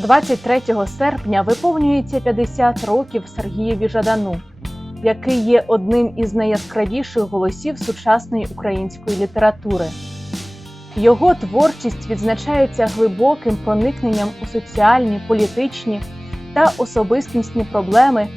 23 серпня виповнюється 50 років Сергієві Жадану, який є одним із найяскравіших голосів сучасної української літератури. Його творчість відзначається глибоким проникненням у соціальні, політичні та особистісні проблеми,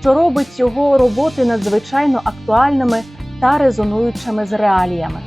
що робить його роботи надзвичайно актуальними та резонуючими з реаліями.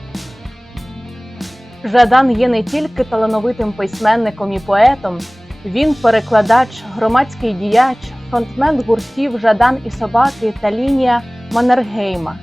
Жадан є не тільки талановитим письменником і поетом, він перекладач, громадський діяч, фронтмен гуртів Жадан і собаки та лінія Маннергейма.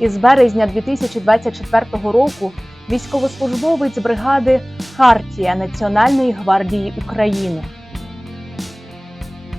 Із березня 2024 року військовослужбовець бригади Хартія Національної гвардії України.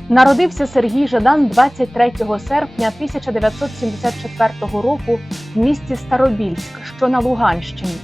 Народився Сергій Жадан 23 серпня 1974 року в місті Старобільськ, що на Луганщині.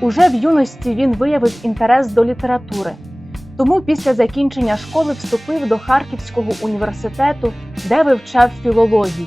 Уже в юності він виявив інтерес до літератури. Тому після закінчення школи вступив до Харківського університету, де вивчав філологію.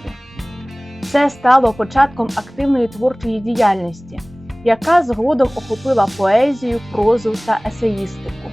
Це стало початком активної творчої діяльності, яка згодом охопила поезію, прозу та есеїстику.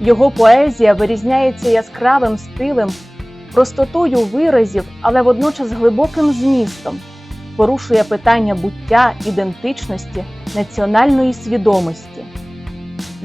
Його поезія вирізняється яскравим стилем, простотою виразів, але водночас глибоким змістом, порушує питання буття, ідентичності, національної свідомості.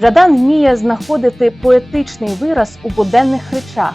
Жадан вміє знаходити поетичний вираз у буденних речах,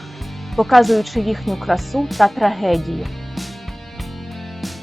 показуючи їхню красу та трагедію.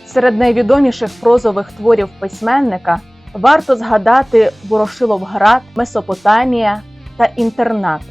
Серед найвідоміших прозових творів письменника варто згадати Ворошиловград, Месопотамія та Інтернат.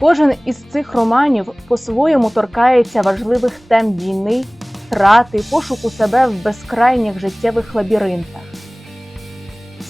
Кожен із цих романів по-своєму торкається важливих тем війни, втрати, пошуку себе в безкрайніх життєвих лабіринтах.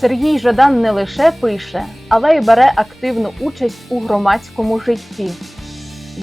Сергій Жадан не лише пише, але й бере активну участь у громадському житті.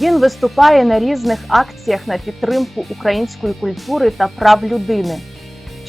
Він виступає на різних акціях на підтримку української культури та прав людини,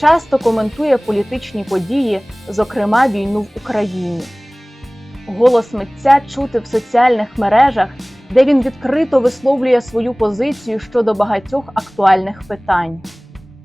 часто коментує політичні події, зокрема війну в Україні. Голос митця чути в соціальних мережах, де він відкрито висловлює свою позицію щодо багатьох актуальних питань.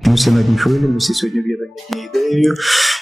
Ми всі на одній хвилі, ми всі сьогодні об'єднані ідеєю,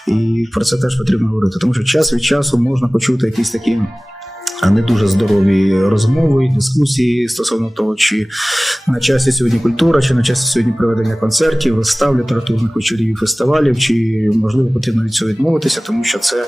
і про це теж потрібно говорити. Тому що час від часу можна почути якісь такі не дуже здорові розмови, дискусії стосовно того, чи на часі сьогодні культура, чи на часі сьогодні проведення концертів, вистав, літературних вечорів, і фестивалів, чи можливо потрібно від цього відмовитися, тому що це,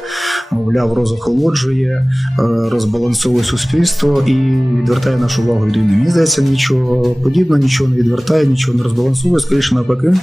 мовляв, розохолоджує, е, розбалансовує суспільство і відвертає нашу увагу від війни. Мені здається, нічого подібного, нічого не відвертає, нічого не розбалансовує, скоріше навпаки.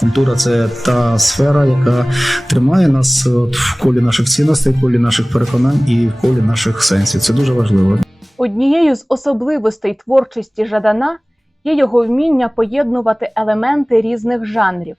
Культура це та сфера, яка тримає нас от в колі наших цінностей, в колі наших переконань і в колі наших сенсів. Це дуже важливо. Однією з особливостей творчості Жадана є його вміння поєднувати елементи різних жанрів.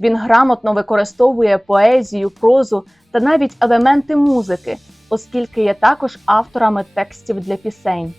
Він грамотно використовує поезію, прозу та навіть елементи музики, оскільки є також авторами текстів для пісень.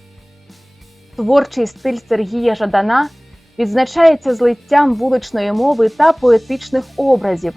Творчий стиль Сергія Жадана відзначається злиттям вуличної мови та поетичних образів,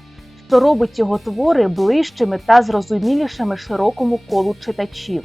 що робить його твори ближчими та зрозумілішими широкому колу читачів.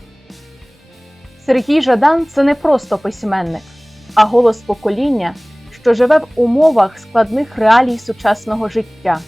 Сергій Жадан це не просто письменник, а голос покоління, що живе в умовах складних реалій сучасного життя.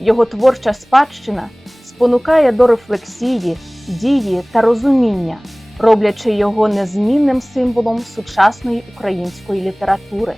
Його творча спадщина спонукає до рефлексії, дії та розуміння, роблячи його незмінним символом сучасної української літератури.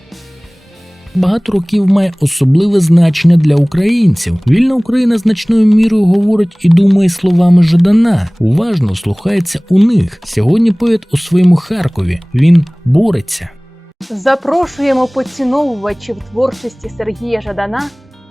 Багато років має особливе значення для українців. Вільна Україна значною мірою говорить і думає словами Жадана. Уважно слухається у них. Сьогодні поет у своєму Харкові. Він бореться. Запрошуємо поціновувачів творчості Сергія Жадана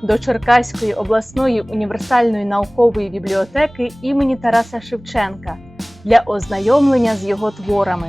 до Черкаської обласної універсальної наукової бібліотеки імені Тараса Шевченка для ознайомлення з його творами.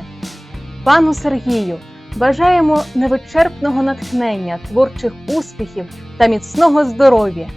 Пану Сергію бажаємо невичерпного натхнення, творчих успіхів та міцного здоров'я.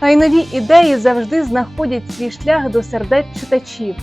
Хай нові ідеї завжди знаходять свій шлях до сердець читачів,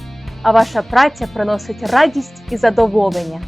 а ваша праця приносить радість і задоволення.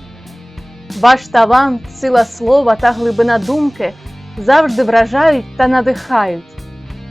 Ваш талант, сила слова та глибина думки завжди вражають та надихають.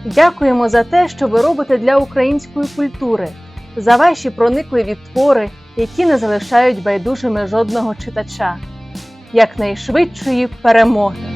Дякуємо за те, що ви робите для української культури, за ваші проникливі твори, які не залишають байдужими жодного читача. Якнайшвидшої перемоги!